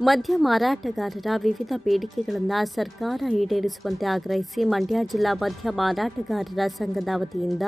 ಮದ್ಯ ಮಾರಾಟಗಾರರ ವಿವಿಧ ಬೇಡಿಕೆಗಳನ್ನು ಸರ್ಕಾರ ಈಡೇರಿಸುವಂತೆ ಆಗ್ರಹಿಸಿ ಮಂಡ್ಯ ಜಿಲ್ಲಾ ಮದ್ಯ ಮಾರಾಟಗಾರರ ಸಂಘದ ವತಿಯಿಂದ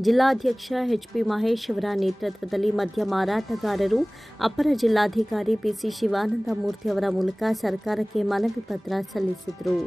ಜಿಲ್ಲಾಧ್ಯಕ್ಷ ಎಚ್ ಪಿ ಮಹೇಶ್ ಅವರ ನೇತೃತ್ವದಲ್ಲಿ ಮದ್ಯ ಮಾರಾಟಗಾರರು, ಅಪರ ಜಿಲ್ಲಾಧಿಕಾರಿ ಪಿಸಿ ಶಿವಾನಂದ ಮೂರ್ತಿ ಅವರ ಮೂಲಕ ಸರ್ಕಾರಕ್ಕೆ ಮನವಿ ಪತ್ರ ಸಲ್ಲಿಸಿದರು.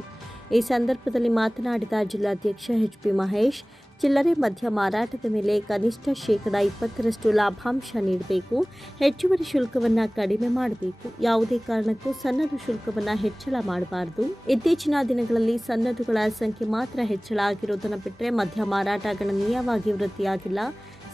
ಈ ಸಂದರ್ಭದಲ್ಲಿ ಮಾತನಾಡಿದ ಜಿಲ್ಲಾಧ್ಯಕ್ಷ ಎಚ್ ಪಿ ಮಹೇಶ್ ಚಿಲ್ಲರೆ ಮದ್ಯ ಮಾರಾಟದ ಮೇಲೆ ಕನಿಷ್ಠ ಶೇಕಡಾ ಇಪ್ಪತ್ತರಷ್ಟು ಲಾಭಾಂಶ ನೀಡಬೇಕು. ಹೆಚ್ಚುವರಿ ಶುಲ್ಕವನ್ನು ಕಡಿಮೆ ಮಾಡಬೇಕು. ಯಾವುದೇ ಕಾರಣಕ್ಕೂ ಸನ್ನದು ಶುಲ್ಕವನ್ನು ಹೆಚ್ಚಳ ಮಾಡಬಾರದು. ಇತ್ತೀಚಿನ ದಿನಗಳಲ್ಲಿ ಸನ್ನದುಗಳ ಸಂಖ್ಯೆ ಮಾತ್ರ ಹೆಚ್ಚಳ ಆಗಿರುವುದನ್ನು ಬಿಟ್ಟರೆ ಮದ್ಯ ಮಾರಾಟ ಗಣನೀಯವಾಗಿ ವೃದ್ಧಿಯಾಗಿಲ್ಲ.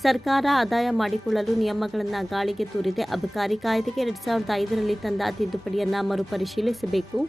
ಸರ್ಕಾರ ಆದಾಯ ಮಾಡಿಕೊಳ್ಳಲು ನಿಯಮಗಳನ್ನು ಗಾಳಿಗೆ ತೂರಿದೆ. ಅಬಕಾರಿ ಕಾಯ್ದೆಗೆ ಎರಡು ಸಾವಿರದ ಐದರಲ್ಲಿ ತಂದ ತಿದ್ದುಪಡಿಯನ್ನು ಮರುಪರಿಶೀಲಿಸಬೇಕು.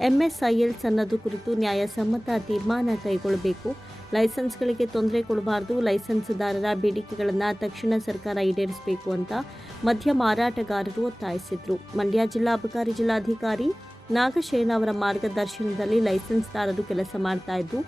ಎಂಎಸ್ಐಎಲ್ ಸನ್ನದು ಕುರಿತು ನ್ಯಾಯಸಮ್ಮತ ತೀರ್ಮಾನ ಕೈಗೊಳ್ಳಬೇಕು. ಲೈಸೆನ್ಸ್ಗಳಿಗೆ ತೊಂದರೆ ಕೊಡಬಾರ್ದು, ಲೈಸೆನ್ಸ್ದಾರರ ಬೇಡಿಕೆಗಳನ್ನು ತಕ್ಷಣ ಸರ್ಕಾರ ಈಡೇರಿಸಬೇಕು ಅಂತ ಮದ್ಯ ಮಾರಾಟಗಾರರು ಒತ್ತಾಯಿಸಿದರು. ಮಂಡ್ಯ ಜಿಲ್ಲಾ ಅಬಕಾರಿ ಜಿಲ್ಲಾಧಿಕಾರಿ ನಾಗಶಯನ ಅವರ ಮಾರ್ಗದರ್ಶನದಲ್ಲಿ ಲೈಸೆನ್ಸ್ದಾರರು ಕೆಲಸ ಮಾಡ್ತಾ ಇದ್ದು,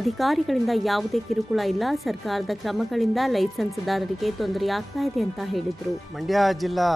ಅಧಿಕಾರಿಗಳಿಂದ ಯಾವುದೇ ಕಿರುಕುಳ ಇಲ್ಲ, ಸರ್ಕಾರದ ಕ್ರಮಗಳಿಂದ ಲೈಸೆನ್ಸ್ದಾರರಿಗೆ ತೊಂದರೆಯಾಗ್ತಾ ಇದೆ ಅಂತ ಹೇಳಿದರು. ಮಂಡ್ಯ ಜಿಲ್ಲಾ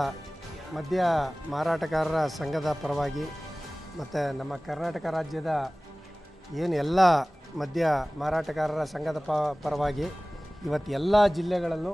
ಮದ್ಯ ಮಾರಾಟಗಾರರ ಸಂಘದ ಪರವಾಗಿ ಮತ್ತು ನಮ್ಮ ಕರ್ನಾಟಕ ರಾಜ್ಯದ ಏನು ಎಲ್ಲ ಮದ್ಯ ಮಾರಾಟಗಾರರ ಸಂಘದ ಪರವಾಗಿ ಇವತ್ತು ಎಲ್ಲ ಜಿಲ್ಲೆಗಳಲ್ಲೂ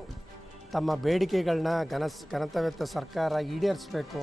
ತಮ್ಮ ಬೇಡಿಕೆಗಳನ್ನ ಘನಸ್ ಘನತವೆತ್ತ ಸರ್ಕಾರ ಈಡೇರಿಸಬೇಕು.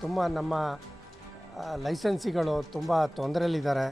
ತುಂಬ ನಮ್ಮ ಲೈಸೆನ್ಸಿಗಳು ತುಂಬ ತೊಂದರೆಯಲ್ಲಿದ್ದಾರೆ.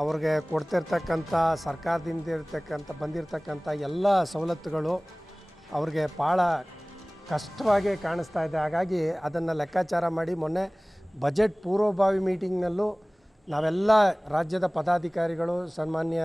ಅವ್ರಿಗೆ ಕೊಡ್ತಿರ್ತಕ್ಕಂಥ, ಸರ್ಕಾರದಿಂದ ಇರ್ತಕ್ಕಂಥ, ಬಂದಿರತಕ್ಕಂಥ ಎಲ್ಲ ಸವಲತ್ತುಗಳು ಅವ್ರಿಗೆ ಭಾಳ ಕಷ್ಟವಾಗಿ ಕಾಣಿಸ್ತಾ ಇದೆ. ಹಾಗಾಗಿ ಅದನ್ನು ಲೆಕ್ಕಾಚಾರ ಮಾಡಿ ಮೊನ್ನೆ ಬಜೆಟ್ ಪೂರ್ವಭಾವಿ ಮೀಟಿಂಗ್ನಲ್ಲೂ ನಾವೆಲ್ಲ ರಾಜ್ಯದ ಪದಾಧಿಕಾರಿಗಳು, ಸನ್ಮಾನ್ಯ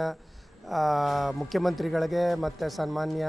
ಮುಖ್ಯಮಂತ್ರಿಗಳಿಗೆ ಮತ್ತು ಸನ್ಮಾನ್ಯ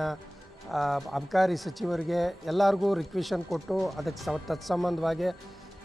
ಅಬಕಾರಿ ಸಚಿವರಿಗೆ ಎಲ್ಲರಿಗೂ ರಿಕ್ವೆಷನ್ ಕೊಟ್ಟು ಅದಕ್ಕೆ ಸವ ತತ್ಸಂಬಂಧವಾಗಿ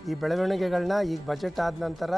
ಈ ಬೆಳವಣಿಗೆಗಳನ್ನ ಈಗ ಬಜೆಟ್ ಆದ ನಂತರ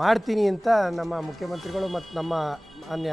ಮಾಡ್ತೀನಿ ಅಂತ ನಮ್ಮ ಮುಖ್ಯಮಂತ್ರಿಗಳು ಮತ್ತು ನಮ್ಮ ಮಾನ್ಯ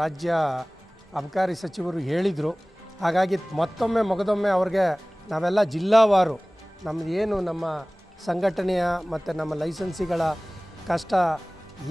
ರಾಜ್ಯ ಅಬಕಾರಿ ಸಚಿವರು ಹೇಳಿದರು. ಹಾಗಾಗಿ ಮತ್ತೊಮ್ಮೆ ಮೊಗದೊಮ್ಮೆ ಅವ್ರಿಗೆ ನಾವೆಲ್ಲ ಜಿಲ್ಲಾವಾರು. ನಮ್ಮದು ಏನು ನಮ್ಮ ಸಂಘಟನೆಯ ಮತ್ತು ನಮ್ಮ ಲೈಸೆನ್ಸಿಗಳ ಕಷ್ಟ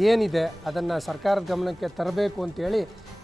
ಏನಿದೆ ಅದನ್ನು ಸರ್ಕಾರದ ಗಮನಕ್ಕೆ ತರಬೇಕು ಅಂತೇಳಿ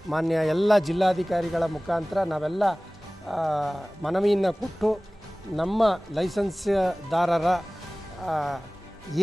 ಮಾನ್ಯ ಎಲ್ಲ ಜಿಲ್ಲಾಧಿಕಾರಿಗಳ ಮುಖಾಂತರ ನಾವೆಲ್ಲ ಮನವಿಯನ್ನು ಕೊಟ್ಟು ನಮ್ಮ ಲೈಸೆನ್ಸ್ದಾರರ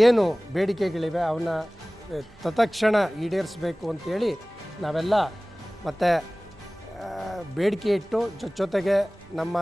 ಏನು ಬೇಡಿಕೆಗಳಿವೆ ಅವನ್ನ ತತ್ಕ್ಷಣ ಈಡೇರಿಸಬೇಕು ಅಂತೇಳಿ ನಾವೆಲ್ಲ ಮತ್ತು ಬೇಡಿಕೆ ಇಟ್ಟು ಜೊ ಜೊತೆಗೆ ನಮ್ಮ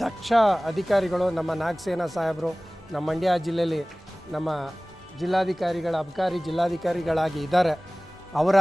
ದಕ್ಷ ಅಧಿಕಾರಿಗಳು ನಮ್ಮ ನಾಗಸೇನಾ ಸಾಹೇಬರು, ನಮ್ಮ ಮಂಡ್ಯ ಜಿಲ್ಲೆಯಲ್ಲಿ ನಮ್ಮ ಜಿಲ್ಲಾಧಿಕಾರಿಗಳ ಅಬಕಾರಿ ಜಿಲ್ಲಾಧಿಕಾರಿಗಳಾಗಿ ಇದ್ದಾರೆ. ಅವರ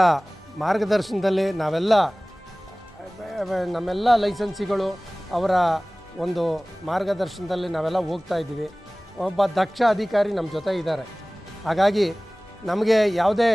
ಮಾರ್ಗದರ್ಶನದಲ್ಲಿ ನಾವೆಲ್ಲ, ನಮ್ಮೆಲ್ಲ ಲೈಸೆನ್ಸಿಗಳು ಅವರ ಒಂದು ಮಾರ್ಗದರ್ಶನದಲ್ಲಿ ನಾವೆಲ್ಲ ಹೋಗ್ತಾ ಇದ್ದೀವಿ. ಒಬ್ಬ ದಕ್ಷ ಅಧಿಕಾರಿ ನಮ್ಮ ಜೊತೆ ಇದ್ದಾರೆ. ಹಾಗಾಗಿ ನಮಗೆ ಯಾವುದೇ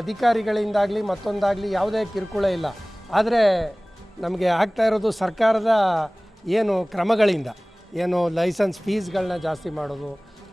ಅಧಿಕಾರಿಗಳಿಂದಾಗಲಿ ಮತ್ತೊಂದಾಗಲಿ ಯಾವುದೇ ಕಿರುಕುಳ ಇಲ್ಲ. ಆದರೆ ನಮಗೆ ಆಗ್ತಾ ಇರೋದು ಸರ್ಕಾರದ ಏನು ಕ್ರಮಗಳಿಂದ, ಏನು ಲೈಸೆನ್ಸ್ ಫೀಸ್ಗಳನ್ನ ಜಾಸ್ತಿ ಮಾಡೋದು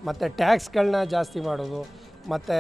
ಮತ್ತು ಟ್ಯಾಕ್ಸ್ಗಳನ್ನ ಜಾಸ್ತಿ ಮಾಡೋದು, ಮತ್ತು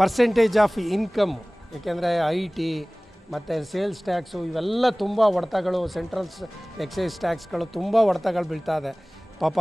ಪರ್ಸೆಂಟೇಜ್ ಆಫ್ ಇನ್ಕಮ್ ಏಕೆಂದರೆ ಐ ಟಿ ಮತ್ತು ಸೇಲ್ಸ್ ಟ್ಯಾಕ್ಸು ಇವೆಲ್ಲ ತುಂಬ ಹೊಡೆತಗಳು ಸೆಂಟ್ರಲ್ಸ್ ಎಕ್ಸೈಸ್ ಟ್ಯಾಕ್ಸ್ಗಳು ತುಂಬ ಹೊಡೆತಗಳು ಬೀಳ್ತಾ ಇದೆ. ಪಾಪ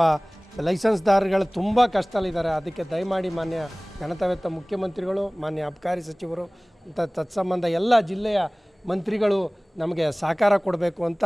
ಲೈಸೆನ್ಸ್ದಾರರುಗಳು ತುಂಬ ಕಷ್ಟದಲ್ಲಿದ್ದಾರೆ. ಅದಕ್ಕೆ ದಯಮಾಡಿ ಮಾನ್ಯ ಘನತವೆತ್ತ ಮುಖ್ಯಮಂತ್ರಿಗಳು, ಮಾನ್ಯ ಅಬಕಾರಿ ಸಚಿವರು ಅಂತ ತತ್ಸಂಬಂಧ ಎಲ್ಲ ಜಿಲ್ಲೆಯ ಮಂತ್ರಿಗಳು ನಮಗೆ ಸಹಕಾರ ಕೊಡಬೇಕು ಅಂತ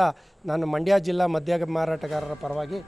ನಾನು ಮಂಡ್ಯ ಜಿಲ್ಲಾ ಮದ್ಯ ಮಾರಾಟಗಾರರ ಪರವಾಗಿ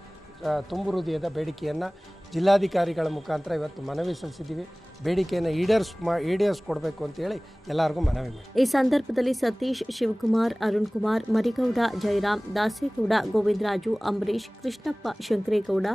ತುಂಬು ಹೃದಯದ ಬೇಡಿಕೆಯನ್ನು ಜಿಲ್ಲಾಧಿಕಾರಿಗಳ ಮುಖಾಂತರ ಇವತ್ತು ಮನವಿ ಸಲ್ಲಿಸಿದ್ದೀವಿ. ಬೇಡಿಕೆಯನ್ನು ಈಡೇರ್ಸ್ ಮಾ ಈಡೇರಿಸ್ಕೊಡ್ಬೇಕು ಅಂತೇಳಿ ಎಲ್ಲರಿಗೂ ಮನವಿ ಮಾಡಿ. ಈ ಸಂದರ್ಭದಲ್ಲಿ ಸತೀಶ್ ಶಿವಕುಮಾರ್, ಅರುಣ್ ಕುಮಾರ್, ಮರಿಗೌಡ ಜಯರಾಮ್ ದಾಸೇಗೌಡ, ಗೋವಿಂದರಾಜು ಅಂಬರೀಶ್ ಕೃಷ್ಣಪ್ಪ, ಶಂಕರೇಗೌಡ,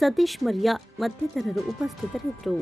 ಸತೀಶ್ ಮರ್ಯ ಮತ್ತಿತರರು ಉಪಸ್ಥಿತರಿದ್ದರು.